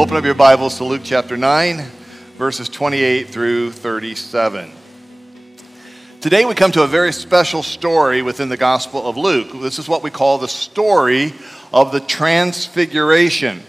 Open up your Bibles to Luke chapter 9, verses 28 through 37. Today we come to a very special story within the Gospel of Luke. This is what we call the story of the Transfiguration.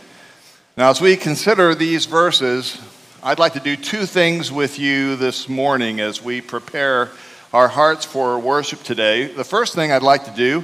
Now, as we consider these verses, I'd like to do two things with you this morning as we prepare our hearts for worship today. The first thing I'd like to do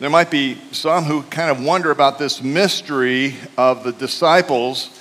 there might be some who kind of wonder about this mystery of the disciples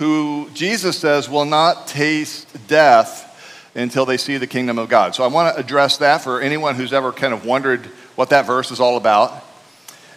who Jesus says will not taste death until they see the kingdom of God. So I want to address that for anyone who's ever kind of wondered what that verse is all about.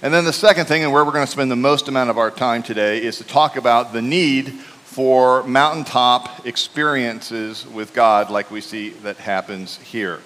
And then the second thing, and where we're going to spend the most amount of our time today, is to talk about the need for mountaintop experiences with God, like we see that happens here.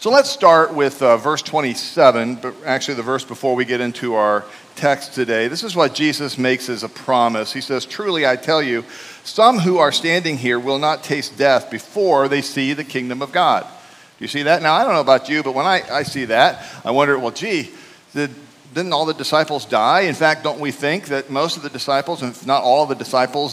So let's start with uh, verse 27, but actually the verse before we get into our text today. This is what Jesus makes as a promise. He says, Truly I tell you, some who are standing here will not taste death before they see the kingdom of God. Do you see that? Now, I don't know about you, but when I, I see that, I wonder, well, gee, did, didn't all the disciples die? In fact, don't we think that most of the disciples, if not all of the disciples,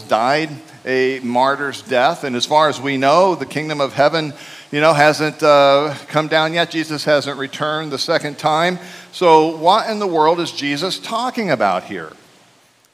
died a martyr's death? And as far as we know, the kingdom of heaven you know, hasn't uh, come down yet. Jesus hasn't returned the second time. So, what in the world is Jesus talking about here?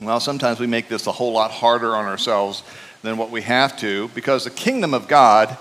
Well, sometimes we make this a whole lot harder on ourselves than what we have to because the kingdom of God,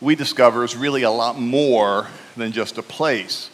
we discover, is really a lot more than just a place.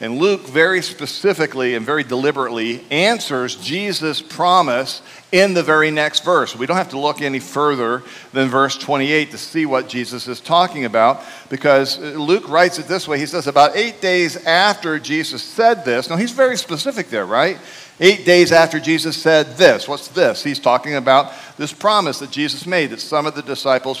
And Luke very specifically and very deliberately answers Jesus' promise in the very next verse. We don't have to look any further than verse 28 to see what Jesus is talking about because Luke writes it this way. He says, About eight days after Jesus said this, now he's very specific there, right? Eight days after Jesus said this. What's this? He's talking about this promise that Jesus made that some of the disciples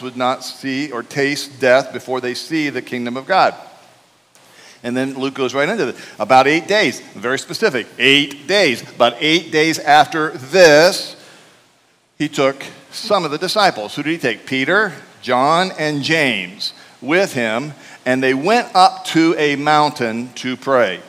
would not see or taste death before they see the kingdom of God. And then Luke goes right into it. About eight days, very specific, eight days. About eight days after this, he took some of the disciples. Who did he take? Peter, John, and James with him, and they went up to a mountain to pray.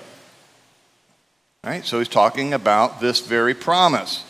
Right? So he's talking about this very promise.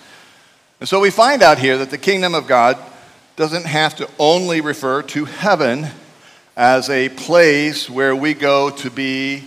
And so we find out here that the kingdom of God doesn't have to only refer to heaven as a place where we go to be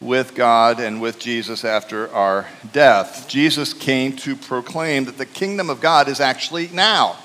with God and with Jesus after our death. Jesus came to proclaim that the kingdom of God is actually now,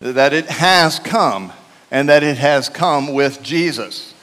that it has come, and that it has come with Jesus,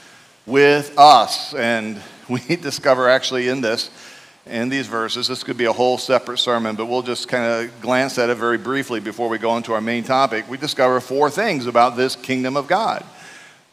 with us. And we discover actually in this, in these verses, this could be a whole separate sermon, but we'll just kind of glance at it very briefly before we go into our main topic. We discover four things about this kingdom of God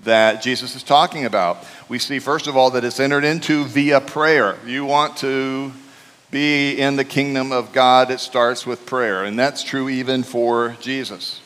that Jesus is talking about. We see, first of all, that it's entered into via prayer. You want to be in the kingdom of God, it starts with prayer. And that's true even for Jesus.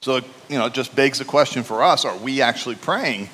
So, you know, it just begs the question for us are we actually praying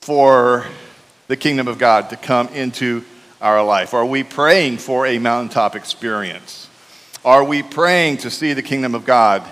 for the kingdom of God to come into our life? Are we praying for a mountaintop experience? Are we praying to see the kingdom of God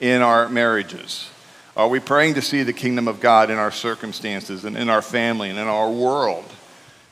in our marriages? Are we praying to see the kingdom of God in our circumstances and in our family and in our world?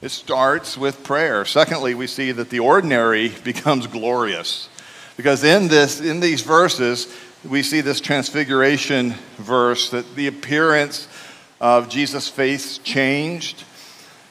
It starts with prayer. Secondly, we see that the ordinary becomes glorious. Because in this in these verses, we see this transfiguration verse that the appearance of Jesus' face changed,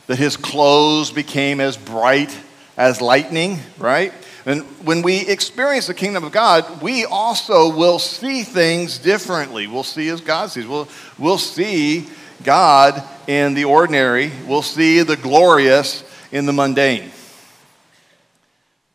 that his clothes became as bright as lightning, right? And when we experience the kingdom of God, we also will see things differently. We'll see as God sees. We'll, we'll see God in the ordinary, we'll see the glorious in the mundane.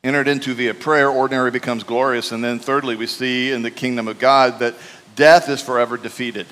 Entered into via prayer, ordinary becomes glorious. And then, thirdly, we see in the kingdom of God that death is forever defeated.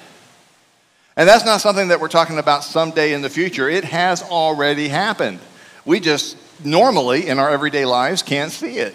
And that's not something that we're talking about someday in the future. It has already happened. We just normally in our everyday lives can't see it.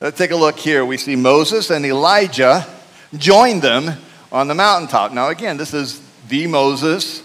Let's take a look here. We see Moses and Elijah join them on the mountaintop. Now, again, this is the Moses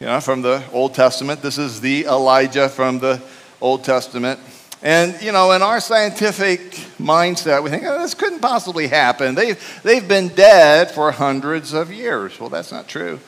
you know, from the Old Testament. This is the Elijah from the Old Testament. And, you know, in our scientific mindset, we think, oh, this couldn't possibly happen. They've, they've been dead for hundreds of years. Well, that's not true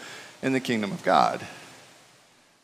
in the kingdom of God.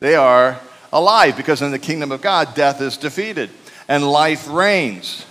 They are alive because in the kingdom of God, death is defeated and life reigns.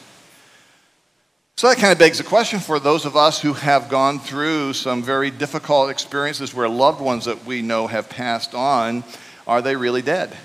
So that kind of begs the question for those of us who have gone through some very difficult experiences where loved ones that we know have passed on, are they really dead?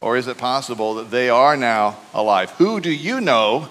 Or is it possible that they are now alive? Who do you know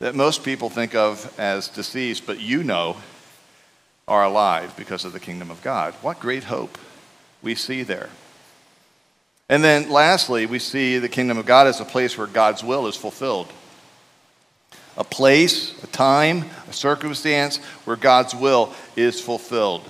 that most people think of as deceased, but you know are alive because of the kingdom of God? What great hope we see there. And then lastly, we see the kingdom of God as a place where God's will is fulfilled. A place, a time, a circumstance where God's will is fulfilled.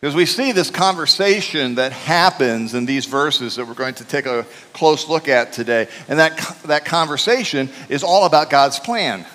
Because we see this conversation that happens in these verses that we're going to take a close look at today. And that, that conversation is all about God's plan,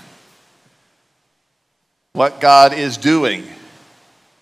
what God is doing.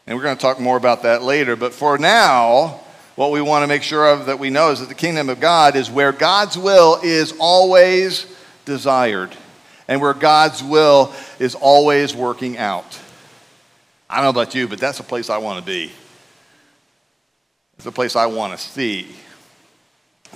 And we're going to talk more about that later. But for now, what we want to make sure of that we know is that the kingdom of God is where God's will is always desired and where God's will is always working out. I don't know about you, but that's a place I want to be. It's a place I want to see.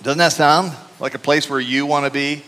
Doesn't that sound like a place where you want to be,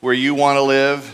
where you want to live,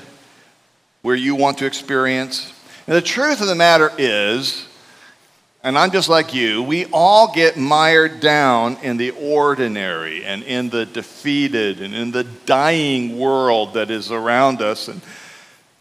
where you want to experience? And the truth of the matter is, and I'm just like you, we all get mired down in the ordinary and in the defeated and in the dying world that is around us. And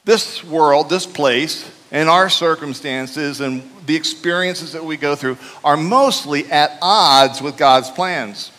this world, this place, and our circumstances and the experiences that we go through are mostly at odds with God's plans.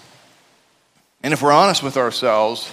And if we're honest with ourselves,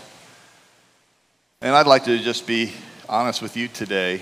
and I'd like to just be honest with you today,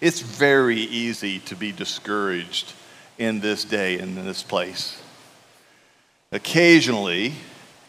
it's very easy to be discouraged in this day in this place. Occasionally,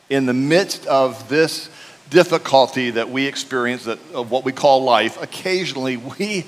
in the midst of this difficulty that we experience that, of what we call life, occasionally we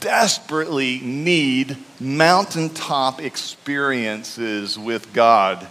desperately need mountaintop experiences with God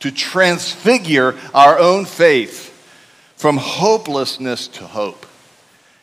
to transfigure our own faith from hopelessness to hope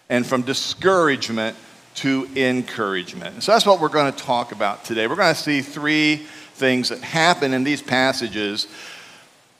and from discouragement to encouragement. So that's what we're going to talk about today. We're going to see three things that happen in these passages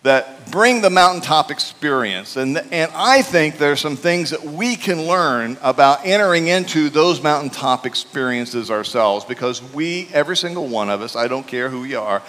that bring the mountaintop experience. And, and I think there's some things that we can learn about entering into those mountaintop experiences ourselves because we, every single one of us, I don't care who you are,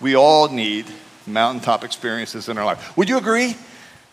we all need mountaintop experiences in our life. Would you agree?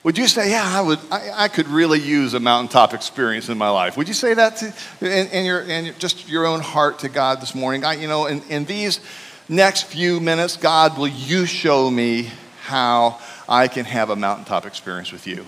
Would you say, yeah, I, would, I, I, could really use a mountaintop experience in my life? Would you say that to, in, in, your, in just your own heart to God this morning? I, you know, in, in these next few minutes, God, will you show me how I can have a mountaintop experience with you?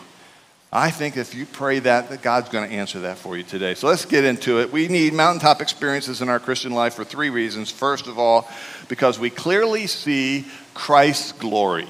I think if you pray that, that God's going to answer that for you today. So let's get into it. We need mountaintop experiences in our Christian life for three reasons. First of all, because we clearly see Christ's glory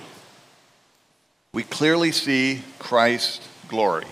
we clearly see Christ's glory.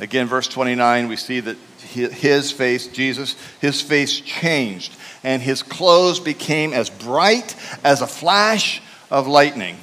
Again, verse 29, we see that his face, Jesus, his face changed, and his clothes became as bright as a flash of lightning.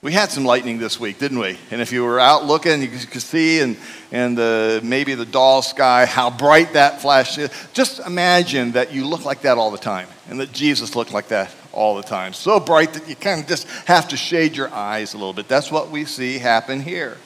We had some lightning this week, didn't we? And if you were out looking, you could see and, and the, maybe the dull sky, how bright that flash is. Just imagine that you look like that all the time and that Jesus looked like that all the time. So bright that you kind of just have to shade your eyes a little bit. That's what we see happen here.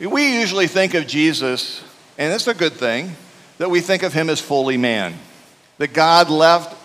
We usually think of Jesus, and it's a good thing, that we think of him as fully man. That God left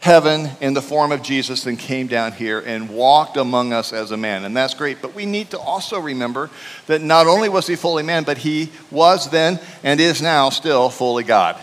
heaven in the form of Jesus and came down here and walked among us as a man. And that's great. But we need to also remember that not only was he fully man, but he was then and is now still fully God.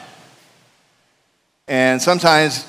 And sometimes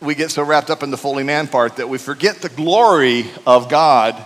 we get so wrapped up in the fully man part that we forget the glory of God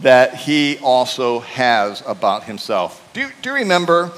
that he also has about himself. Do you, do you remember,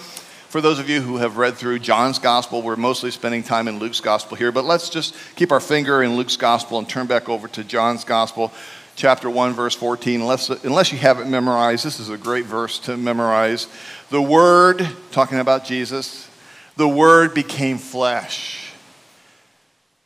for those of you who have read through John's gospel, we're mostly spending time in Luke's gospel here, but let's just keep our finger in Luke's gospel and turn back over to John's gospel, chapter 1, verse 14. Unless, unless you have it memorized, this is a great verse to memorize. The Word, talking about Jesus, the Word became flesh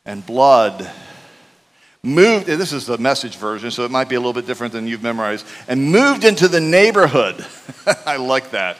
and blood moved this is the message version so it might be a little bit different than you've memorized and moved into the neighborhood. I like that.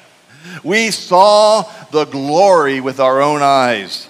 We saw the glory with our own eyes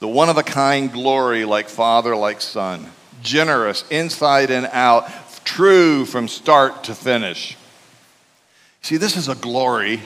the one of a kind glory like father like son generous inside and out true from start to finish. See this is a glory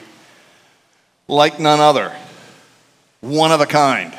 like none other one of a kind,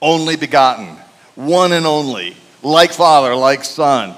only begotten, one and only, like Father, like Son.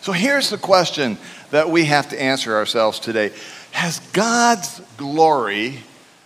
So here's the question that we have to answer ourselves today Has God's glory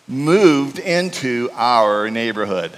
moved into our neighborhood,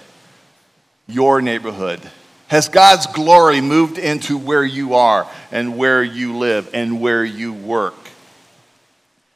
your neighborhood? Has God's glory moved into where you are and where you live and where you work?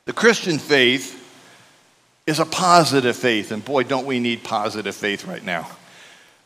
The Christian faith is a positive faith, and boy, don't we need positive faith right now.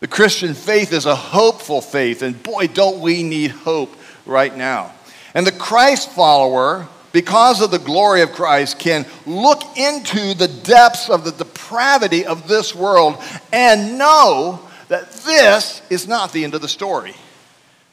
The Christian faith is a hopeful faith, and boy, don't we need hope right now. And the Christ follower, because of the glory of Christ, can look into the depths of the depravity of this world and know that this is not the end of the story.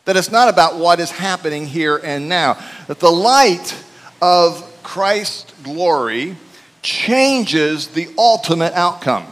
That it's not about what is happening here and now. That the light of Christ's glory changes the ultimate outcome.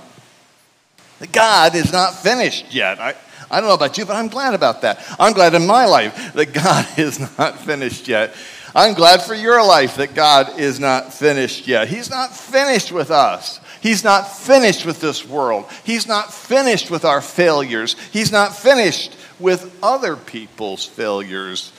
God is not finished yet. I, I don't know about you, but I'm glad about that. I'm glad in my life that God is not finished yet. I'm glad for your life that God is not finished yet. He's not finished with us. He's not finished with this world. He's not finished with our failures. He's not finished with other people's failures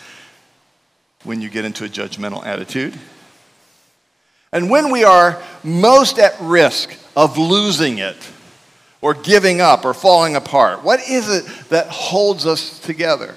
when you get into a judgmental attitude. And when we are most at risk of losing it, or giving up, or falling apart, what is it that holds us together?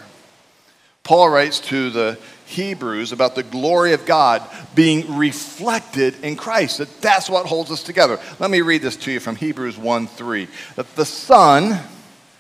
Paul writes to the Hebrews about the glory of God being reflected in Christ. That that's what holds us together. Let me read this to you from Hebrews 1 3. That the Son,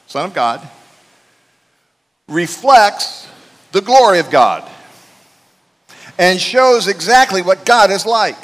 Son of God, reflects the glory of God and shows exactly what God is like.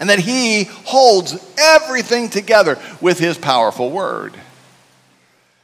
And that He holds everything together with His powerful word.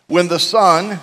When the Son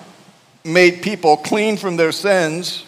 made people clean from their sins,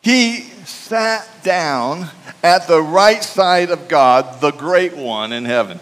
He sat down at the right side of God, the great one in heaven.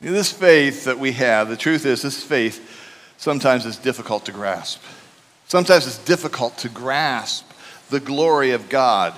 This faith that we have, the truth is, this faith sometimes is difficult to grasp. Sometimes it's difficult to grasp the glory of God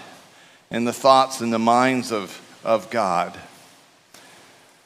and the thoughts and the minds of, of God.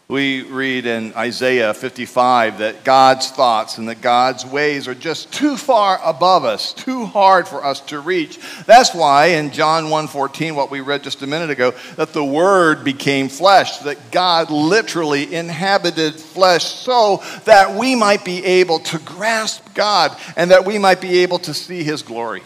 We read in Isaiah 55 that God's thoughts and that God's ways are just too far above us, too hard for us to reach. That's why in John 1:14 what we read just a minute ago that the word became flesh, that God literally inhabited flesh so that we might be able to grasp God and that we might be able to see his glory.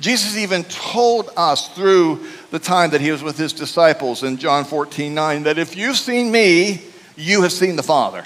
Jesus even told us through the time that he was with his disciples in John 14 9 that if you've seen me, you have seen the Father.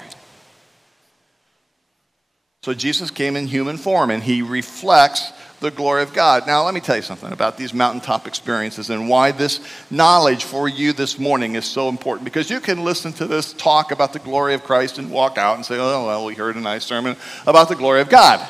So Jesus came in human form and he reflects the glory of God. Now, let me tell you something about these mountaintop experiences and why this knowledge for you this morning is so important. Because you can listen to this talk about the glory of Christ and walk out and say, oh, well, we heard a nice sermon about the glory of God.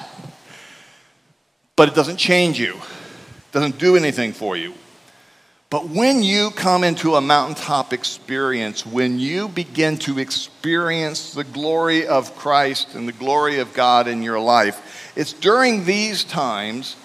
But it doesn't change you doesn't do anything for you. But when you come into a mountaintop experience, when you begin to experience the glory of Christ and the glory of God in your life, it's during these times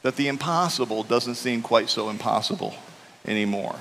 that the impossible doesn't seem quite so impossible anymore.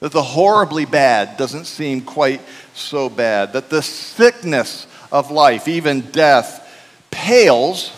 That the horribly bad doesn't seem quite so bad. That the sickness of life, even death, pales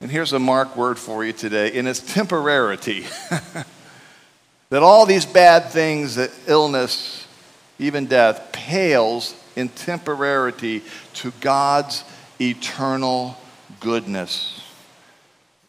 and here's a mark word for you today in its temporarity. that all these bad things, that illness, even death, pales in temporarity to God's eternal goodness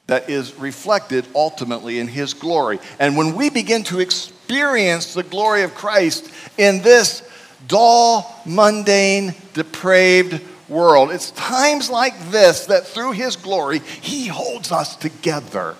that is reflected ultimately in His glory. And when we begin to experience the glory of Christ in this dull, mundane, depraved world. It's times like this that through His glory, He holds us together.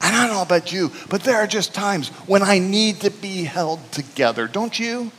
And I don't know about you, but there are just times when I need to be held together, don't you?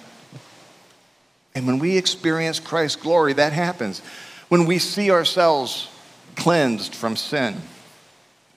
And when we experience Christ's glory, that happens. When we see ourselves cleansed from sin,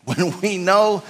when we know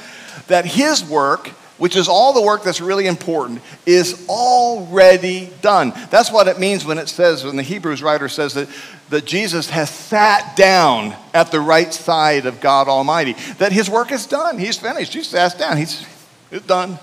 that His work which is all the work that's really important, is already done. That's what it means when it says, when the Hebrews writer says that, that Jesus has sat down at the right side of God Almighty, that his work is done. He's finished. He's sat down. He's it's done.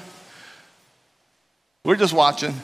We're just watching.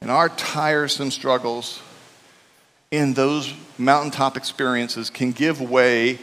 And our tiresome struggles in those mountaintop experiences can give way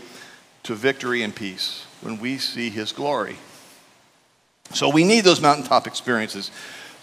to victory and peace when we see His glory. So we need those mountaintop experiences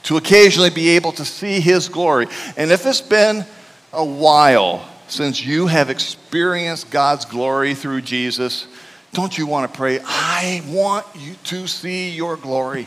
to occasionally be able to see His glory. And if it's been a while since you have experienced God's glory through Jesus, don't you want to pray, I want you to see your glory?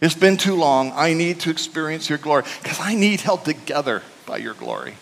It's been too long. I need to experience your glory because I need held together by your glory.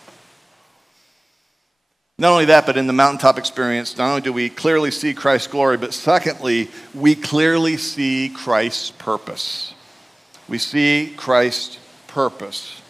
Not only that, but in the mountaintop experience, not only do we clearly see Christ's glory, but secondly, we clearly see Christ's purpose. We see Christ's purpose.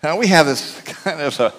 Now, we have this kind of a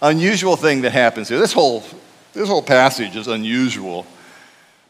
unusual thing that happens here. This whole, this whole passage is unusual.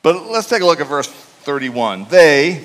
But let's take a look at verse 31. They,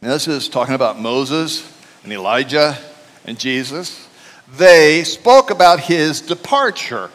this is talking about Moses and Elijah and Jesus, they spoke about his departure.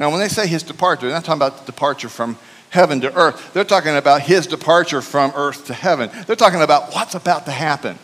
Now, when they say his departure, they're not talking about departure from heaven to earth. They're talking about his departure from earth to heaven. They're talking about what's about to happen.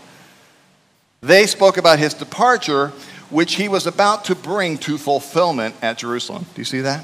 They spoke about his departure, which he was about to bring to fulfillment at Jerusalem. Do you see that?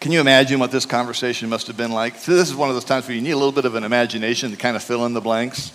Can you imagine what this conversation must have been like? So, this is one of those times where you need a little bit of an imagination to kind of fill in the blanks.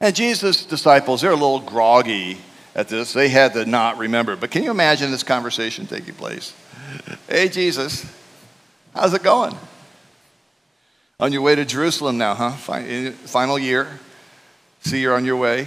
And Jesus' disciples, they're a little groggy at this. They had to not remember. But can you imagine this conversation taking place? Hey, Jesus, how's it going? On your way to Jerusalem now, huh? Eh, final year. See you're on your way.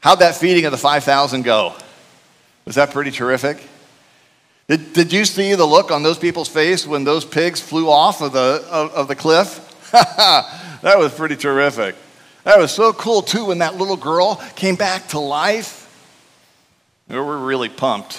How'd that feeding of the 5,000 go? Was that pretty terrific? Did, did you see the look on those people's face when those pigs flew off of the, of, of the cliff? that was pretty terrific. That was so cool, too, when that little girl came back to life. We're really pumped.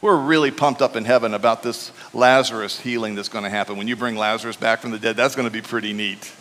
We're really pumped up in heaven about this Lazarus healing that's going to happen. When you bring Lazarus back from the dead, that's going to be pretty neat.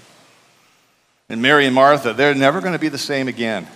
And Mary and Martha, they're never going to be the same again.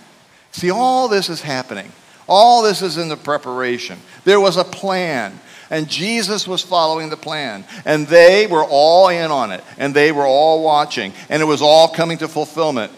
See, all this is happening. All this is in the preparation. There was a plan, and Jesus was following the plan, and they were all in on it, and they were all watching, and it was all coming to fulfillment.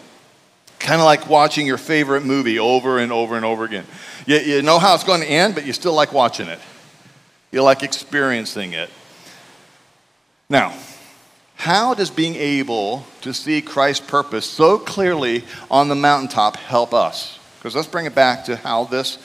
Kind of like watching your favorite movie over and over and over again. You, you know how it's going to end, but you still like watching it. You like experiencing it. Now, how does being able to see Christ's purpose so clearly on the mountaintop help us? Because let's bring it back to how this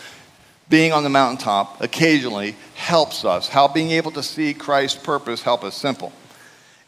being on the mountaintop occasionally helps us. How being able to see Christ's purpose help us. Simple.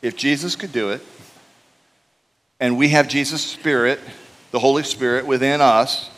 If Jesus could do it, and we have Jesus' Spirit, the Holy Spirit within us,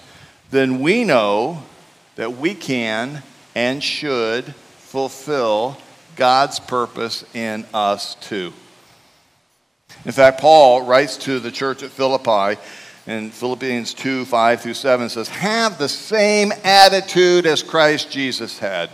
then we know that we can and should fulfill God's purpose in us too. In fact, Paul writes to the church at Philippi in Philippians 2 5 through 7 says, Have the same attitude as Christ Jesus had.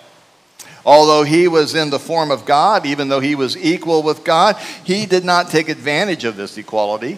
Although he was in the form of God, even though he was equal with God, he did not take advantage of this equality.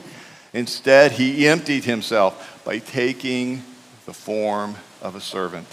Instead, he emptied himself by taking the form of a servant.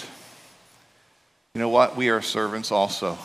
You know what? We are servants also.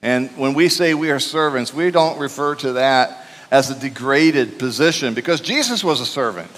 And when we say we are servants, we don't refer to that as a degraded position because Jesus was a servant.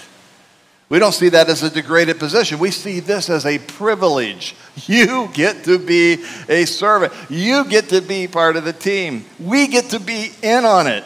We don't see that as a degraded position. We see this as a privilege. You get to be a servant. You get to be part of the team. We get to be in on it.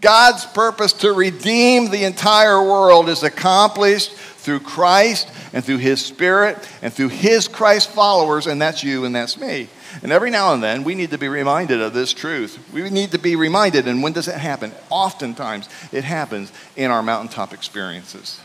God's purpose to redeem the entire world is accomplished through Christ and through His Spirit and through His Christ followers, and that's you and that's me. And every now and then, we need to be reminded of this truth. We need to be reminded, and when does it happen? Oftentimes, it happens in our mountaintop experiences.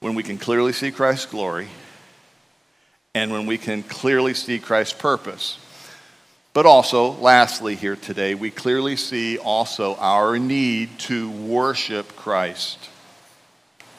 When we can clearly see Christ's glory, and when we can clearly see Christ's purpose. But also, lastly, here today, we clearly see also our need to worship Christ.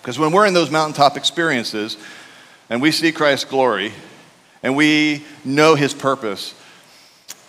Because when we're in those mountaintop experiences and we see Christ's glory and we know his purpose,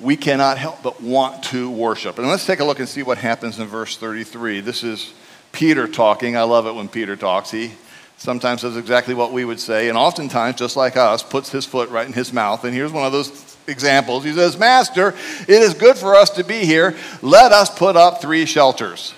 we cannot help but want to worship. And let's take a look and see what happens in verse 33. This is Peter talking. I love it when Peter talks. He sometimes says exactly what we would say, and oftentimes, just like us, puts his foot right in his mouth. And here's one of those examples. He says, Master, it is good for us to be here. Let us put up three shelters.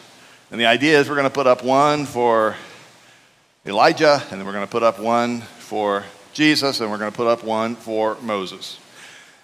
And the idea is we're going to put up one for Elijah, and then we're going to put up one for Jesus, and we're going to put up one for Moses.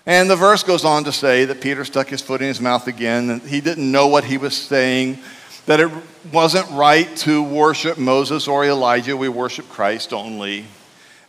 And the verse goes on to say that Peter stuck his foot in his mouth again, and he didn't know what he was saying, that it wasn't right to worship Moses or Elijah. We worship Christ only.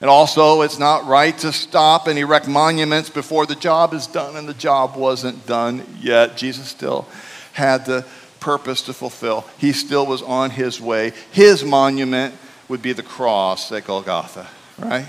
And also, it's not right to stop and erect monuments before the job is done, and the job wasn't done yet. Jesus still had the purpose to fulfill. He still was on his way. His monument would be the cross at Golgotha, right?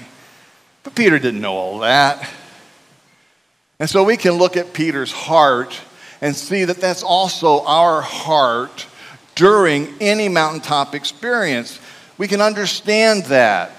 But Peter didn't know all that. And so we can look at Peter's heart and see that that's also our heart during any mountaintop experience. We can understand that.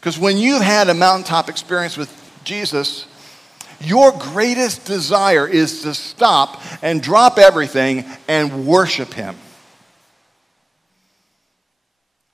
Because when you've had a mountaintop experience with Jesus, your greatest desire is to stop and drop everything and worship Him.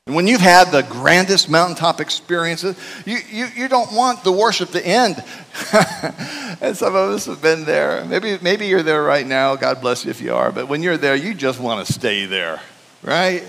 And when you've had the grandest mountaintop experiences, you, you, you don't want the worship to end. and some of us have been there. Maybe, maybe you're there right now. God bless you if you are. But when you're there, you just want to stay there, right?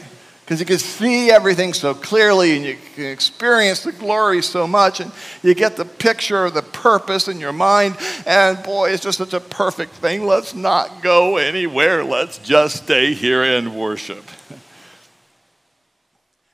Because you can see everything so clearly and you can experience the glory so much and you get the picture of the purpose in your mind. And boy, it's just such a perfect thing. Let's not go anywhere. Let's just stay here and worship.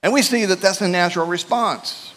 And we see that that's a natural response.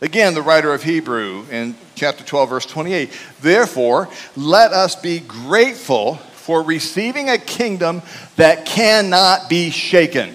Again, the writer of Hebrew in chapter 12, verse 28 Therefore, let us be grateful for receiving a kingdom that cannot be shaken.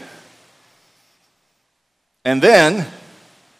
And then,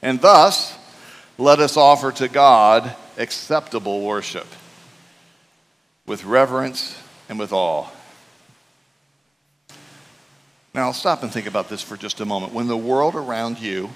and thus, let us offer to God acceptable worship with reverence and with awe. Now, I'll stop and think about this for just a moment. When the world around you,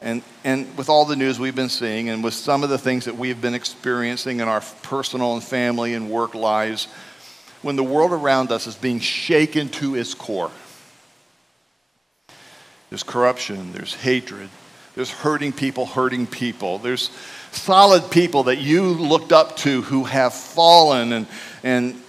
and, and with all the news we've been seeing, and with some of the things that we've been experiencing in our personal and family and work lives, when the world around us is being shaken to its core, there's corruption, there's hatred, there's hurting people hurting people, there's solid people that you looked up to who have fallen and, and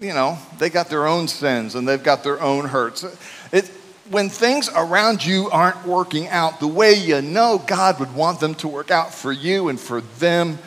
you know, they got their own sins and they've got their own hurts. It, when things around you aren't working out the way you know God would want them to work out for you and for them,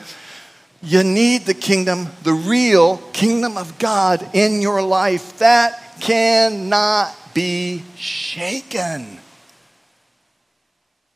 you need the kingdom, the real kingdom of God in your life. That cannot be shaken.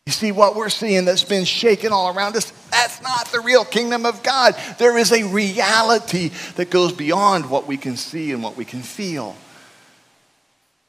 You see, what we're seeing that's been shaken all around us, that's not the real kingdom of God. There is a reality that goes beyond what we can see and what we can feel.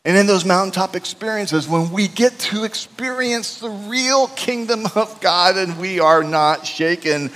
And in those mountaintop experiences, when we get to experience the real kingdom of God and we are not shaken,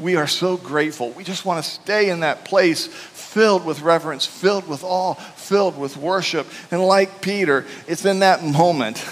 we are so grateful. We just want to stay in that place filled with reverence, filled with awe, filled with worship. And like Peter, it's in that moment.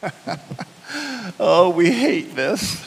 oh, we hate this.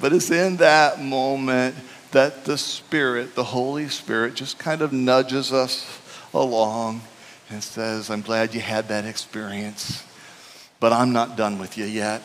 But it's in that moment that the Spirit, the Holy Spirit, just kind of nudges us along and says, I'm glad you had that experience, but I'm not done with you yet.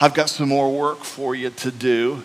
I've got some more work for you to do.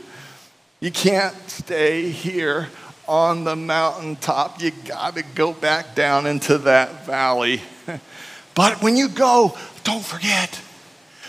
You can't stay here on the mountaintop. You got to go back down into that valley. but when you go, don't forget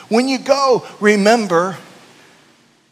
when you go, remember,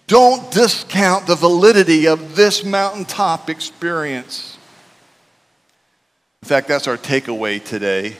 don't discount the validity of this mountaintop experience. In fact, that's our takeaway today.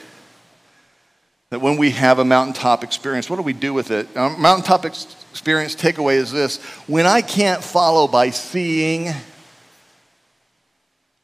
That when we have a mountaintop experience, what do we do with it? Our mountaintop experience takeaway is this when I can't follow by seeing,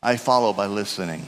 I follow by listening.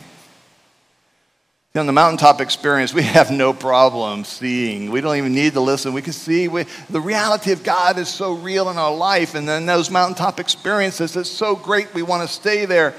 In the mountaintop experience, we have no problem seeing. We don't even need to listen. We can see we, the reality of God is so real in our life. And then those mountaintop experiences, it's so great we want to stay there.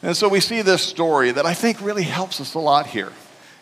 And so we see this story that I think really helps us a lot here.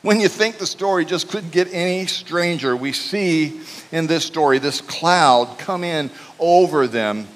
When you think the story just couldn't get any stranger, we see in this story this cloud come in over them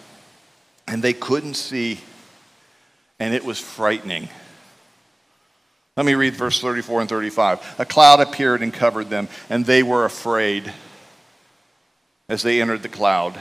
and they couldn't see, and it was frightening. Let me read verse 34 and 35. A cloud appeared and covered them, and they were afraid as they entered the cloud.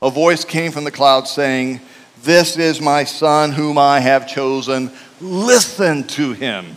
A voice came from the cloud saying, This is my son whom I have chosen. Listen to him.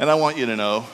And I want you to know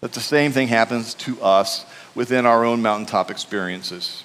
that the same thing happens to us within our own mountaintop experiences.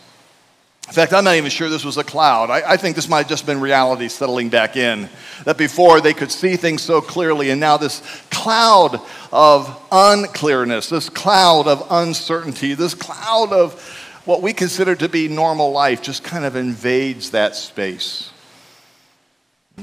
In fact, I'm not even sure this was a cloud. I, I, think this might have just been reality settling back in. That before they could see things so clearly, and now this cloud of unclearness, this cloud of uncertainty, this cloud of what we consider to be normal life just kind of invades that space.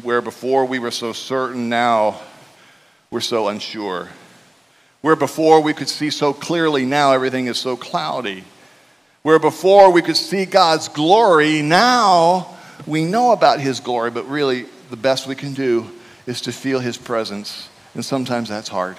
Where before we were so certain, now we're so unsure. Where before we could see so clearly, now everything is so cloudy. Where before we could see God's glory, now we know about His glory, but really the best we can do is to feel His presence. And sometimes that's hard.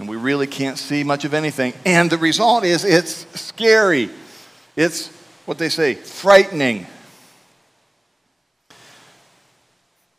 And we really can't see much of anything. And the result is it's scary. It's what they say, frightening.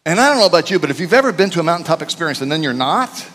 And I don't know about you, but if you've ever been to a mountaintop experience and then you're not,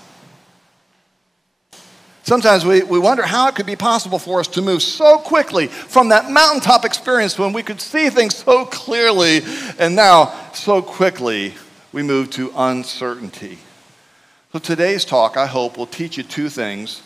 Sometimes we, we wonder how it could be possible for us to move so quickly from that mountaintop experience when we could see things so clearly, and now so quickly we move to uncertainty. So today's talk, I hope, will teach you two things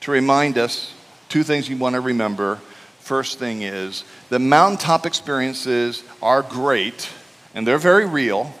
to remind us, two things you want to remember. First thing is the mountaintop experiences are great and they're very real,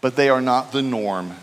but they are not the norm.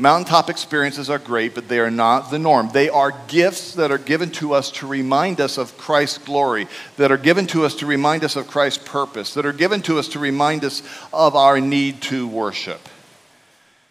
Mountaintop experiences are great, but they are not the norm. They are gifts that are given to us to remind us of Christ's glory, that are given to us to remind us of Christ's purpose, that are given to us to remind us of our need to worship.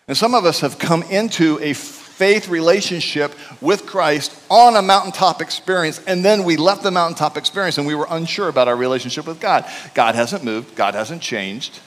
And some of us have come into a faith relationship with Christ on a mountaintop experience, and then we left the mountaintop experience and we were unsure about our relationship with God. God hasn't moved, God hasn't changed.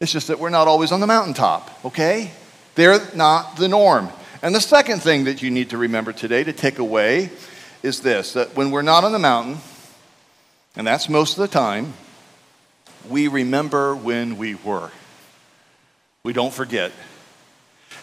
It's just that we're not always on the mountaintop, okay? They're not the norm. And the second thing that you need to remember today to take away is this that when we're not on the mountain, and that's most of the time, we remember when we were. We don't forget.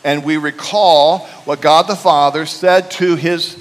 And we recall what God the Father said to his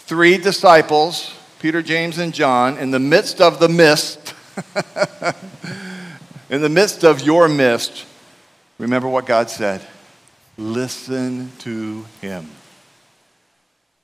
three disciples, Peter, James, and John, in the midst of the mist, in the midst of your mist, remember what God said. Listen to him.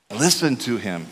Listen to him.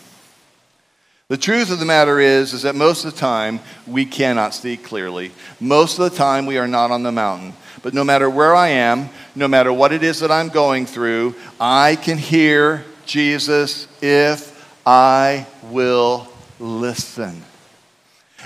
The truth of the matter is, is that most of the time we cannot see clearly. Most of the time we are not on the mountain. But no matter where I am, no matter what it is that I'm going through, I can hear Jesus if I will listen.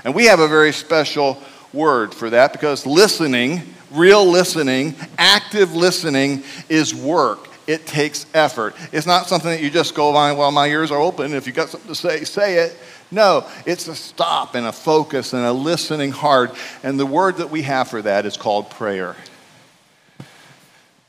And we have a very special word for that because listening Real listening, active listening is work. It takes effort. It's not something that you just go by, well, my ears are open. If you got something to say, say it. No, it's a stop and a focus and a listening heart. And the word that we have for that is called prayer.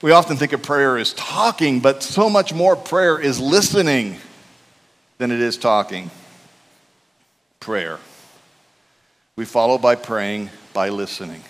We often think of prayer as talking, but so much more prayer is listening than it is talking. Prayer. We follow by praying, by listening.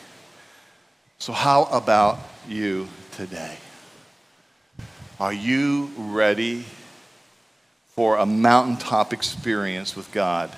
So, how about you today? Are you ready for a mountaintop experience with God?